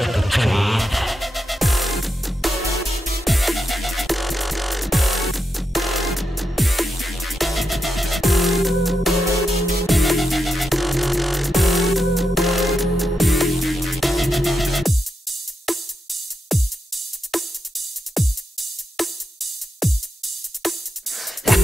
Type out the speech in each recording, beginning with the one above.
Like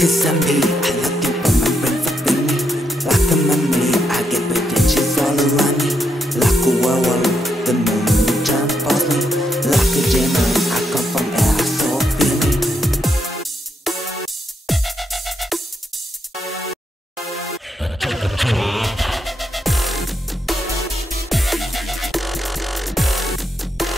it's a me, I love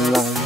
my lungs.